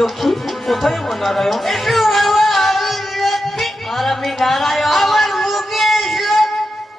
লক্ষ্মী কোথায় আমার নারায়ণ? আর আমি নারায়ণ। আমার মুখে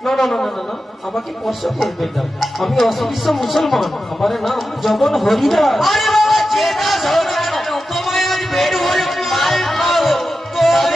না না না না না আমাকে স্পর্শ করবেন না। আমি অসবিশ্ব মুসলমান আমার নাম জগন হরিদাস। আরে বাবা চেতা সরকার তোমায় মাল তোমার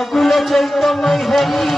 অকুল চৈতন্য হরি।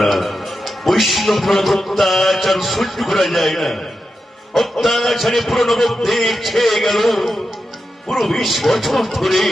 না বৈষ্ণব অত্যাচার সহ্য করা যায় না। অত্যাচারে পুরো নবদ্বীপ ছেয়ে গেল। পুরো বিশ বছর ধরে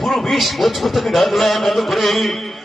পুরো বিশ বছর তাকে ডাকলা ডাক করে।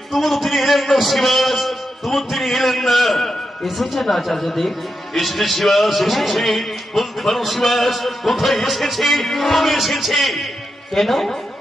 তবু তিনি এলেন না শিবাস তবু তিনি এলেন না। এসেছেন আচার্য দেব? এসেছে শিবাস এসেছে। বলতে পারো শিবাস কোথায় এসেছে? কবে এসেছে। কেন?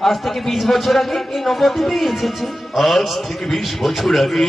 আজ থেকে বিশ বছর আগে এই নবদ্বীপে এসেছে। আজ থেকে বিশ বছর আগে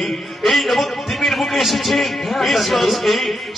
এই নবদ্বীপের মুখে এসেছে।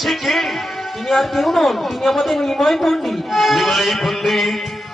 সে কে? তিনি আর কেউ নন তিনি আমাদের নিময় পণ্ডিত।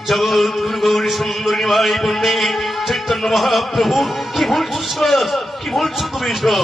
জগৎ গুরু গৌরী সুন্দর নিমাই পণ্ডিত চৈতন্য মহাপ্রভু কি বলছো শিবাস কি বলছো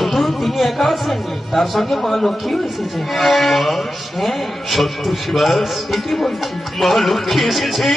তুমি তিনি একা আসেননি তার সঙ্গে মা লক্ষ্মীও এসেছে হ্যাঁ। সত্য শিবাস? ঠিকই বলছি মা লক্ষ্মী এসেছে।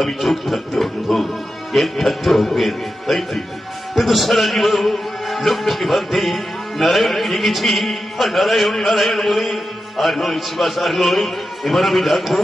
আমি চোখ থাকতে অন্ধ জ্ঞান থাকতে অজ্ঞান তাই তো। কিন্তু সারা জীবন লক্ষ্মী ভাবতে নারায়ণকে লিখেছি আর নারায়ণ নারায়ণ বলে আর নয় শিবাস আর নয় এবার আমি ডাকবো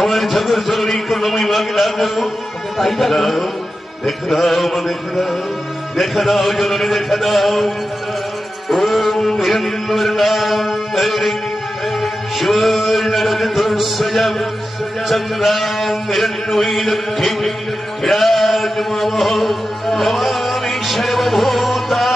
আমার ঠাকুর জননী করুণাময়ী মাকে ডাকবো। তাই দেখা দাও দেখা দাও দেখা দাও দেখা দাও জননী দেখা দাও। ওম হিরণ্যর নাম न्द्रान्वभूता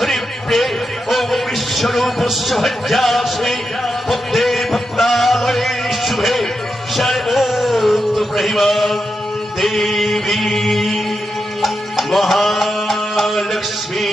हरिप्रे ओ विश्वरूपस्य श्री बुद्धे भावे शुभे शर्वोत् प्रहिवा देवी महालक्ष्मी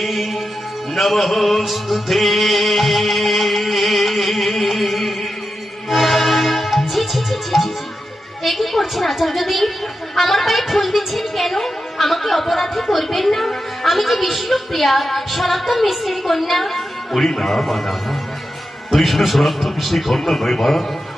नमो स्तु ছি ছি ছি ছি ছি। এ কি করছেন আচার্যদি আমার পায়ে ফুল দিচ্ছেন কেন? আমাকে অপরাধী করবেন না? আমি যে বিষ্ণু প্রিয়া সনাতন মিশ্রের কন্যা। ওরি না, মা, না তুই শুধু সনাতন বিশ্বে কন্যা নয়, মা।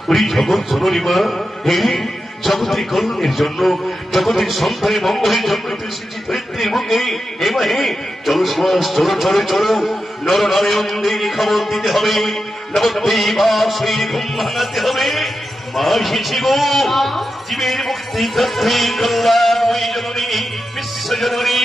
ওরি জগৎ জননী, মা। এই জগতের কল্যাণের জন্য জগতের সন্তানের মঙ্গলের জন্য মা সেই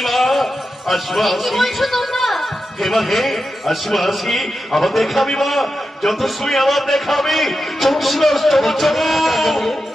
মা, আশ্বাসী। আবার দেখাবি মা, যত সময় আবার দেখাবি, চলো চলো চলো।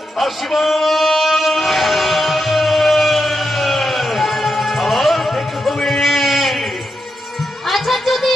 আচার্যদেব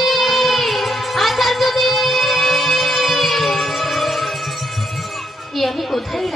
আচার্যদেব আমি কোথায়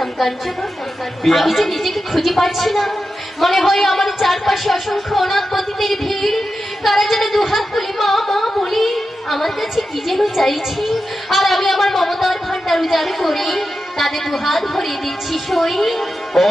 আমি যে নিজেকে খুঁজে পাচ্ছি না। মনে হয় আমার চারপাশে অসংখ্য অনাথ পতিতের ভিড়। তারা যেন দুহাত তুলে মা মা বলি, আমার কাছে কি যেন চাইছি, আর আমি আমার মমতার ভান্ডার উজাড় করে। তাদের দুহাত ভরিয়ে দিচ্ছি সই। ও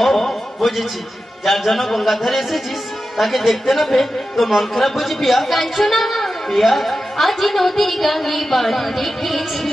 বুঝেছি। যার জন্য গঙ্গাধারে এসেছিস তাকে দেখতে না পেয়ে তো মন খারাপ বুঝি পিয়া? কাঞ্চনা পিয়া? আজ নদী গাঙ্গে বাড়ি দেখেছি।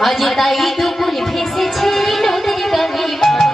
আজ তাই দুপুর ভেসেছে নদী গাঙ্গে বাড়ি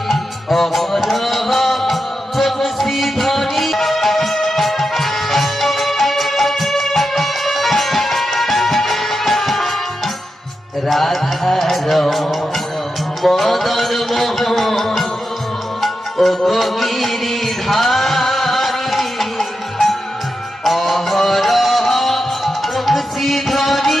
বংশী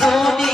ধ্বনি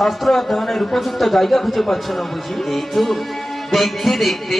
শাস্ত্র অধ্যয়নের উপযুক্ত জায়গা খুঁজে পাচ্ছ না বুঝি? এই তো দেখতে দেখতে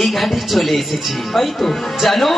এই ঘাটে চলে এসেছি। তাই তো। জানো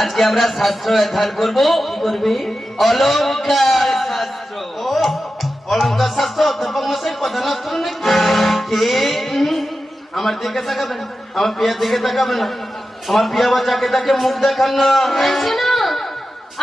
আজকে আমরা শাস্ত্র অধ্যয়ন করব। কি করবে? অলংকার শাস্ত্র। ও অলঙ্কার শাস্ত্র অধ্যাপক মশাই প্রধান অস্ত্র নাকি কে? আমার দিকে তাকাবেন আমার পিয়ার দিকে তাকাবেন না। আমার পিয়া বাচ্চাকে তাকে মুখ দেখান না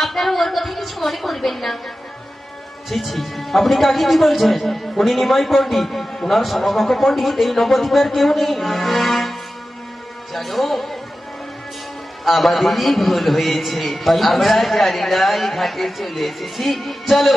আপনারা ওর কথা কিছু মনে করবেন না। ছি ছি। আপনি কাকে কি বলছেন? উনি নিমাই পণ্ডিত। ওনার সমকক্ষ পণ্ডিত এই নবদ্বীপের কেউ নেই। জানো আমাদেরই ভুল হয়েছে। আমরা জানি না এই ঘাটে চলে এসেছি। চলো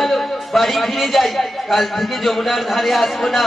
বাড়ি ফিরে যাই। কাল থেকে যমুনার ধারে আসব না।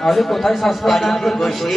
তাহলে কোথায় বাড়িতে বসে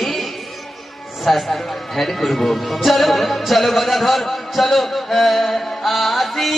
ধ্যান করব। চলো চলো গদাধর চলো আহ, আসি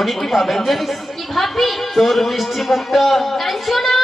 উনি কি পাবেন জানিস? কি ভাববি? তোর মিষ্টি মুখটা কাঞ্চনা!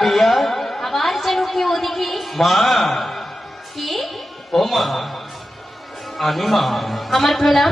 পিয়া আবার যেন কেউ ওদিকে মা! কি? ও মা! আমি মা। আমার প্রণাম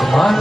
তোমার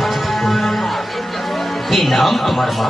কি নাম তোমার মা?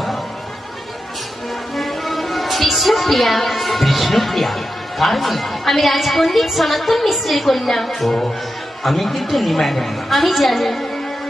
বিষ্ণুপ্রিয়া। বিষ্ণুপ্রিয়া। আমি রাজপণ্ডিত সনাতন মিশ্রের কন্যা। ও। আমি কিন্তু নিমাই না আমি জানি।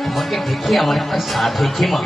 তোমাকে দেখে আমার একটা স্বাদ হয়েছে মা।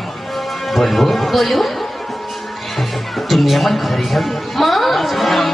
বলব বলুন তুমি আমার ঘরে যাবে? মা!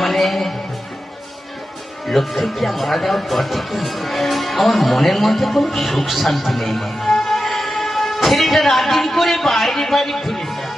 মানে লক্ষ্মীপ্রিয়া মারা যাওয়ার পর থেকে আমার মনের মধ্যে কোনো সুখ শান্তি নেই মা। ছেলেটা রাতির করে বাইরে বাইরে ঘুরে যায়।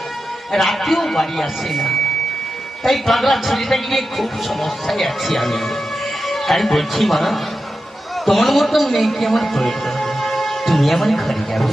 রাতেও বাড়ি আসে না। তাই পাগলা ছেলেটাকে নিয়ে খুব সমস্যায় আছি আমি। তাই বলছি মা তোমার মতন মেয়েকে আমার প্রয়োজন তুমি আমার ঘরে যাবে।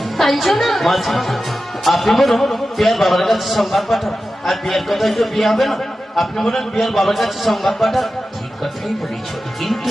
আপনি বলুন পিয়ার বাবার কাছে সংবাদ পাঠান। আর বিয়ের কথাই তো বিয়ে হবে না। আপনি বলুন বিয়ের বাবার কাছে সংবাদ পাঠান। ঠিক কথাই বলেছ কিন্তু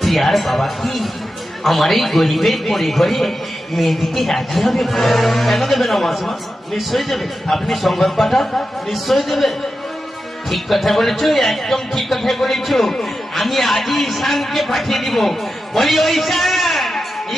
প্রিয়ার বাবা কি আমার এই গরিবের পরে ঘরে মেয়ে দিকে রাজি হবে কেন দেবে না মাঝিমা নিশ্চয়ই দেবে। আপনি সংবাদ পাঠান নিশ্চয়ই দেবে। ঠিক কথা বলেছ একদম ঠিক কথা বলেছ। আমি আজি ঈশানকে পাঠিয়ে দিব। বলি ঐশান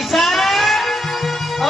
ঈশান ও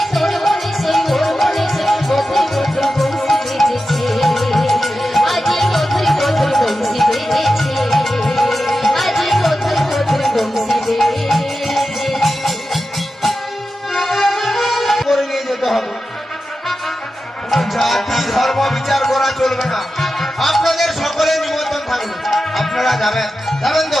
আপনারা যাবেন। যাবেন তো?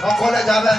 সকলে যাবেন।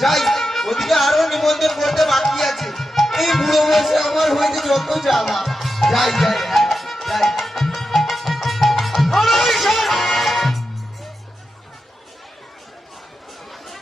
যাই ওদিকে আরও নিমন্ত্রণ করতে বাকি আছে। এই বুড়ো বয়সে আমার হয়েছে যত জ্বালা যাই যাই যাই।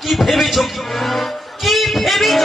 কি ভেবেছ? কি? কি ভেবেছ?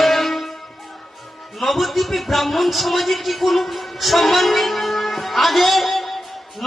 নবদ্বীপে ব্রাহ্মণ সমাজের কি কোনো সম্মান নেই? আগে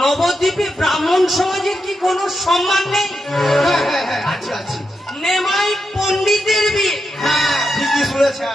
নবদ্বীপে ব্রাহ্মণ সমাজের কি কোনো সম্মান নেই? হ্যাঁ হ্যাঁ হ্যাঁ নেমাই পণ্ডিতের বিয়ে। হ্যাঁ ঠিকই শুনেছেন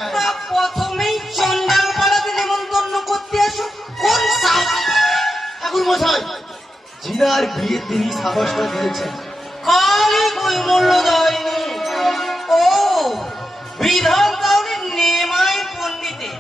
প্রথমেই চন্ডাল পাড়াতে নেমন্তন্ন করতে আসো। কোন সাহস ঠাকুর মশাই জিনার বিয়ে তিনি সাহসটা দিয়েছেন। কালে কই মূল্য দেয়নি। ও বিধান তাহলে নেমাই পণ্ডিতে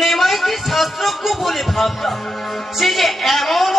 নেমাইকে শাস্ত্রজ্ঞ বলে ভাবতাম সে যে এমন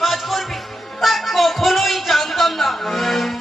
কাজ করবে? তা কখনোই জানতাম না।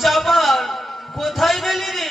চাপার কোথায় গেলি রে?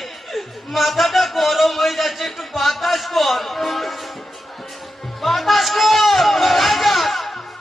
মাথাটা গরম হয়ে যাচ্ছে, একটু বাতাস কর। বাতাস কর! কোথায় যাস?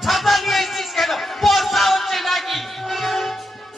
ছাতা নিয়ে এসেছিস কেন? বর্ষা হচ্ছে নাকি?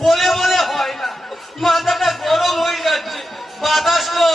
বলে বলে হয় না। মাথাটা গরম হয়ে যাচ্ছে। বাতাস তো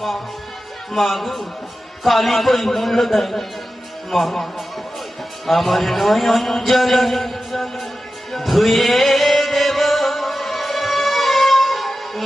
মা মাগু কালি কই মূল্য দেয়। আমার নয়ন জলে ধুয়ে দেব।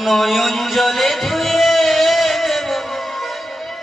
নয়ন জলে ধুয়ে দেব।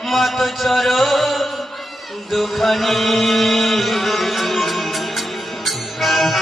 মাত চর দুখানি।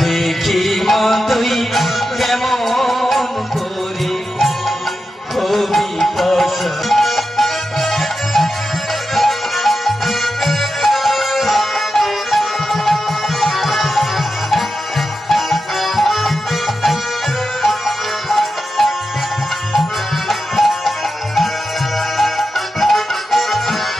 দেখি মা তুই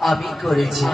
আমি করেছি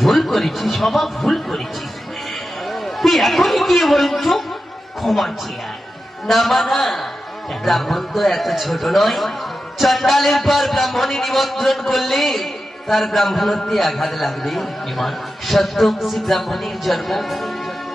ভুল করেছিস বাবা ভুল করেছিস তুই এখনই গিয়ে বলছ ক্ষমা চেয়ে না মানা ব্রাহ্মণ তো এত ছোট নয়। চন্ডালের পর ব্রাহ্মণী নিমন্ত্রণ করলে তার ব্রাহ্মণত্বে আঘাত লাগবে। সত্যবংশী ব্রাহ্মণীর জন্ম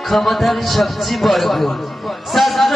ক্ষমতার সবচেয়ে বড় গুণ শাস্ত্র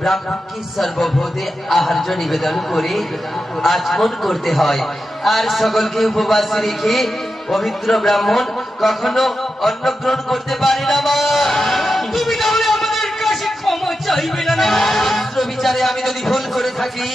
ব্রাহ্মণকে সর্বভূতে আহার্য নিবেদন করে আচমন করতে হয়। আর সকলকে উপবাস রেখে পবিত্র ব্রাহ্মণ কখনো অন্ন গ্রহণ করতে পারে না মা। তুমি তাহলে আমাদের কাছে ক্ষমা চাইবে না বিচারে আমি যদি ভুল করে থাকি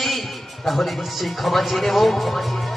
তাহলে নিশ্চয়ই ক্ষমা চেয়ে নেব।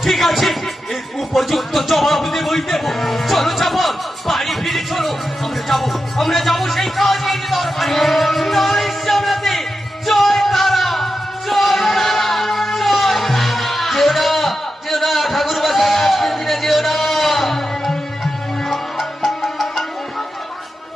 ঠিক আছে উপযুক্ত জবাব দেবই দেব। চলো চাপা বাড়ি ফিরে চলো। আমরা যাব আমরা যাব সেই কাজ এই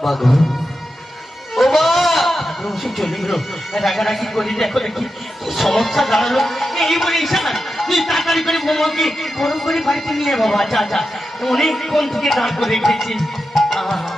মা ও মা! রশি চলে গেল। রাগারাগি করি দেখো দেখি সমস্যা দাঁড়াল? এই বলে না? তুই তাড়াতাড়ি করে বোমাকে গরম করে বাড়িতে নিয়ে বাবা, যা যা। অনেকক্ষণ থেকে দাঁড় করে রেখেছি আহা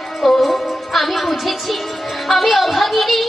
ও আমি বুঝেছি, আমি অভাগিনী।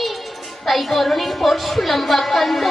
তাই বরণের পর শুনলাম বাক্যান্ত।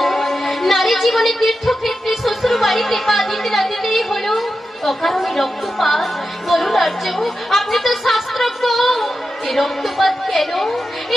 নারী জীবনে তীর্থক্ষেত্রে শ্বশুর বাড়িতে পা দিতে না দিতেই হলো। অকারণে রক্তপাত বলুন আর্য আপনি তো শাস্ত্রজ্ঞ। এ রক্তপাত কেন?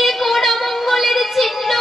এ কোন অমঙ্গলের চিহ্ন?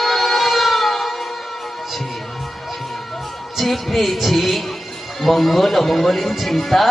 মঙ্গল অমঙ্গলের চিন্তা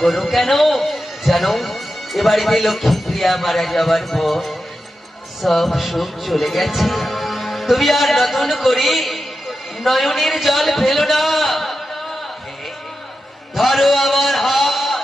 করো কেন? জানো এ বাড়িতে লক্ষ্মী প্রিয়া মারা যাওয়ার পর সব সুখ চলে গেছে। তুমি আর নতুন করে, নয়নের জল ফেলো না। ধরো আমার হাত।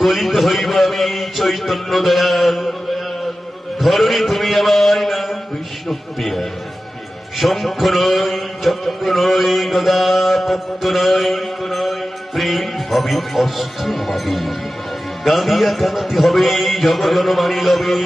গলিত হইব আমি চৈতন্য দয়াল। ধরণী তুমি আমার না বিষ্ণু শঙ্খ নয়, চক্র নয় গদা পদ্ম নয়। প্রেম হবে অস্ত্র হবে। কাঁদতে হবে, জগজন মানি লবে।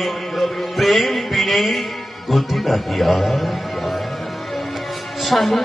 প্রেম বিনে গতি নাকি স্বামী,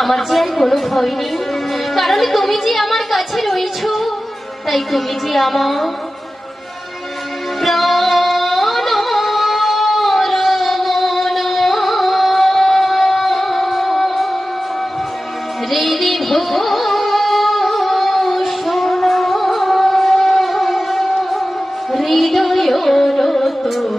আমার যে আর কোনো ভয় নেই। কারণ তুমি যে আমার কাছে রয়েছ, তাই তুমি যে আমার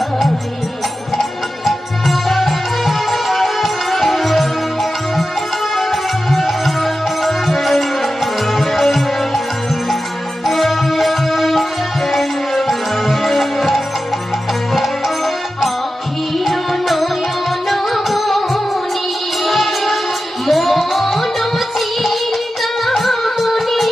স্বামী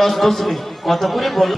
রস বসবে কথা করে বল।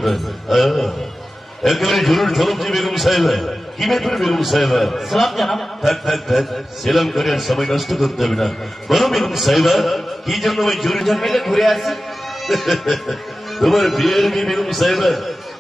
একেবারে জরুর ঝলমজি বেগম সাহেব। কি ব্যাপারে বেগম সাহেব? সালাম জানাব। থাক থাক থাক। সেলাম করে আর সময় নষ্ট করতে হবে না। বলো বেগম সাহেব কি জন্য ওই জরুরি দুজন ঘুরে আসি তোমার বিয়ের কি বেগম সাহেব?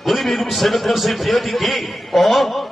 বলি বেগম সাহেব তোমার সেই প্রিয়াটি কে? ও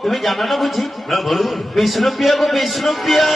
তুমি জানো না বুঝি? না বলো। বিষ্ণু প্রিয়া গো বিষ্ণু প্রিয়া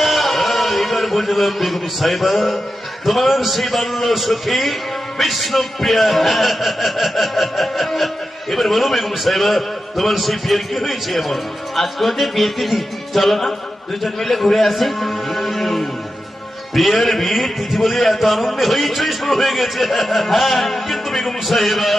এবার বুঝলাম বেগম সাহেবা তোমার সেই বাল্য সখী বিষ্ণুপ্রিয়া এবার বলো বেগম সাহেবা তোমার সেই প্রিয়ার কি হয়েছে এমন? আজকে ওদের বিয়ে তিথি। চলো না দুজন মিলে ঘুরে আসি। প্রিয়ার বিয়ে তিথি বলে এত আনন্দে হইচই শুরু হয়ে গেছে। হ্যাঁ। কিন্তু বেগম সাহেবা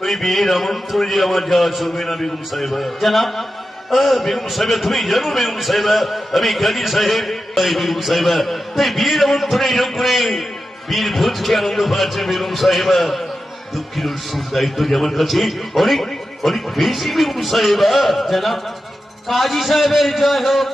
ওই বিয়ের আমন্ত্রণ যে আমার যাওয়া চলবে না বেগম সাহেবা। জানাব। বেগম সাহেবা তুমি জানো বেগম সাহেবা আমি গাজী সাহেব বেগম সাহেবা তাই বিয়ের আমন্ত্রণে যোগ করে বীর ভোজকে আনন্দ পাচ্ছে বেগম সাহেবা। দুঃখের উৎসব দায়িত্ব যে আমার কাছে অনেক অনেক বেশি বেগম সাহেবা। জানাব কাজী সাহেবের জয় হোক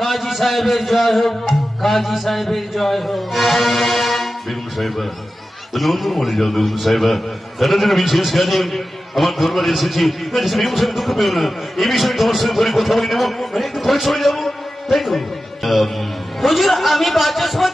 কাজী সাহেবের জয় হোক কাজী সাহেবের জয় হোক। বেগম সাহেবা তুমি মনে যাও বেগম সাহেবা। তার জন্য বিশেষ কাজে আমার দরবারে এসেছি। বেগম সাহেব দুঃখ পেও না। এই বিষয়ে তোমার সঙ্গে পরে কথা বলে নেব। একটু পরে চলে যাব। তাই তো? হুজুর আমি বাচস্পতি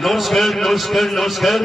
নমস্কার নমস্কার নমস্কার।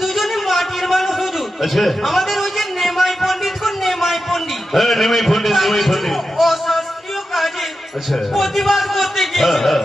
দুজনে মাটির মানুষ হুজুর। আচ্ছা। আমাদের ওই যে নেমাই পণ্ডিত কোন নেমাই পণ্ডিত। হ্যাঁ নেমে ফোনে নেমে ফোনে অশাস্ত্রীয় কাজে আচ্ছা। প্রতিবাদ করতে হ্যাঁ গিয়েছে। হ্যাঁ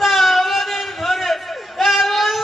তা আমাদের ধরে এমন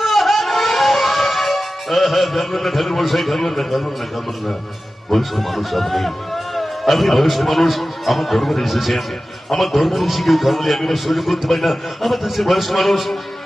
হ্যাঁ হ্যাঁ ঘাবড়েন না ঠাকুর মশাই ঘাবড়েন না ঘাবড়েন না ঘাবড়েন না। বয়স্ক মানুষ আপনি। আপনি বয়স্ক মানুষ আমার দরবারে এসেছেন। আমার এসে কেউ কামলে আমি সহ্য করতে পারি না। আমার কাছে বয়স্ক মানুষ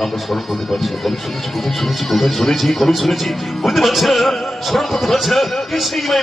আমরা স্মরণ করতে পারছি কবে শুনেছি কোথায় শুনেছি কোথায় শুনেছি কবে শুনেছি। বুঝতে পারছি না? স্মরণ করতে পারছি না? কে সেই ভাই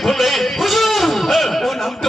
হুজুর! হ্যাঁ। ও নামটা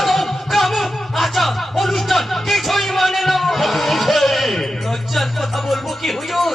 না। কাম আচার অনুষ্ঠান কিছুই মানে না। লজ্জার কথা বলব কি হুজুর?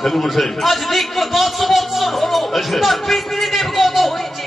আজ দীর্ঘ দশ বৎসর হলো। আচ্ছা। তার হয়েছে।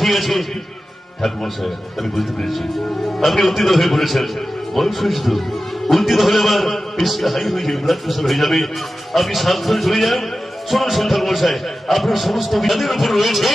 ঠিক আছে ঠাকুর মশাই আমি বুঝতে পেরেছি। আপনি উত্তীত হয়ে পড়েছেন। বয়স হয়েছে তো হলে আবার বেশি হাই হয়ে যাবে ব্লাড প্রেশার হয়ে যাবে। আপনি সাবধানে চলে যান। শুনুন ঠাকুর মশাই আপনার সমস্ত বিধানের উপর রয়েছে।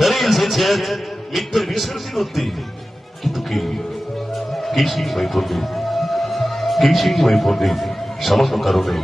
দাঁড়িয়ে এসেছে করতে কিন্তু কি? কি সেই হয়ে পড়বে কি সেই হয়ে পড়বে সামান্য কারণে।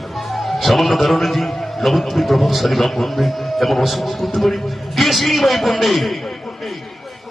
সামান্য কারণে যে নবদ্বীপের প্রভাবশালী ব্রাহ্মণদের এমন অসম্মান করতে পারে। কে সেই ভাই পণ্ডে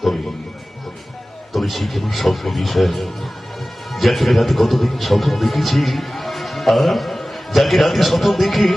তবে তবে সে কেবল স্বপ্ন বিষয়। যাকে রাতে কতদিন স্বপ্ন দেখেছি আর যাকে রাতে স্বপ্ন দেখে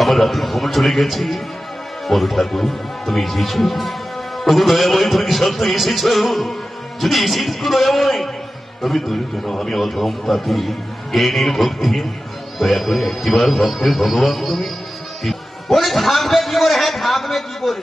আমার রাতে ঘুম চলে গেছে। বলো ঠাকুর, তুমি এসেছ? ওগো দয়াময় তুমি সত্য এসেছ। যদি এসে থাকো দয়াময় তবে তুমি কেন আমি অধম পাপি। নিয়ে ভক্তিহীন দয়া করে একটিবার ভক্তের ভগবান তুমি। বলি থাকবে কি করে হ্যাঁ থাকবে কি করে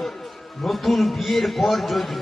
নতুন বিয়ের পর যদি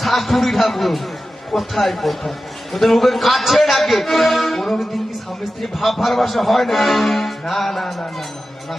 শাশুড়ি ঠাকুর, কোথায় কোথায় ওদের ওকে কাছে ডাকে কোনোদিন কি স্বামী স্ত্রী ভাব ভালোবাসা হয় না? না না না না না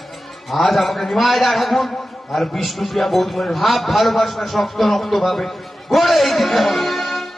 আজ আমাকে নিমায় দা ঠাকুর আর বিষ্ণুপ্রিয়া বৌদ্ধমণির ভাব ভালোবাসা শক্ত রক্ত ভাবে গড়ে এই দিতে হবে।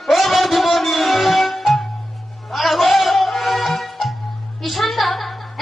ও বৌদ্ধমণি! ঈশানদা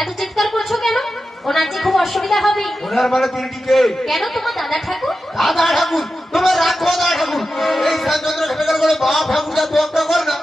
এত চিৎকার করছ কেন? ওনার যে খুব অসুবিধা হবে। ওনার মানে তিনটি কে? কেন তোমার দাদা ঠাকুর? দাদা ঠাকুর! তোমার রাখো দাদা ঠাকুর! এই শ্যামচন্দ্র ঠেকার করে বাপ ঠাকুর যা তোমরা করে না।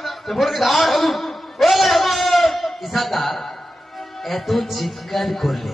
এত চিৎকার করলে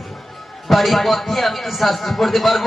বাড়ির মধ্যে আমি কি পড়তে পারব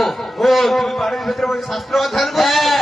হ্যাঁ। হ্যাঁ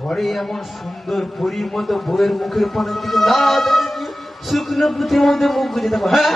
ঘরে এমন সুন্দর পরীর মতো বউয়ের মুখের পানের দিকে না শুকনো পুঁথির মধ্যে মুখ গুজে থাকো হ্যাঁ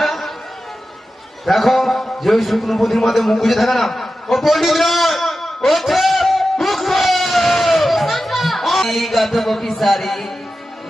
দেখো যে ওই শুকনো পুঁথির মধ্যে মুখ গুজে থাকে না ও পণ্ডিত নয় ও গতম পিসারি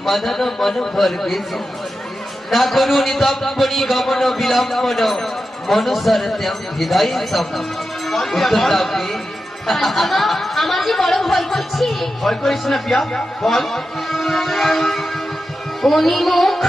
মদন মন ভর না করুনি তপনি গমন বিলম্বন। মনুষ্যর তেম হৃদয় সম। উত্তর দাবি আমার যে বড় ভয় করছে। ভয় করিস না পিয়া বল। অনিমুখ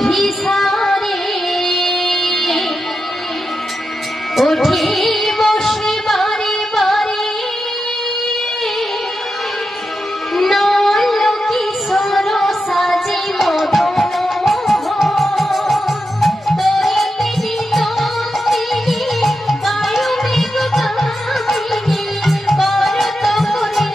ভিসারে উঠি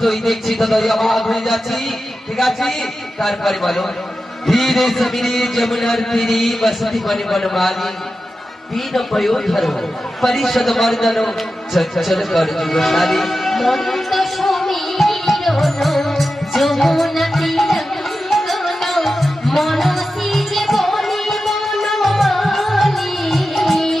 যতই দেখছি ততই অবাক হয়ে যাচ্ছি। ঠিক আছে? তারপরে বলো। ধীরে সমিরে যমুনার তীরে বসতি বনে বনমালী বীণ পয়োধর পরিষদ মর্দন চঞ্চল কর মন্ত যমুনা বনমালী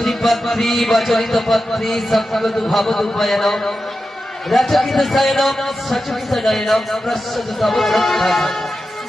ত্রিপত্রি বচরিত পত্রি সপ্তদু ভবদু পয়ন।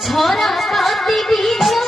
ঝরা বিচলিত ও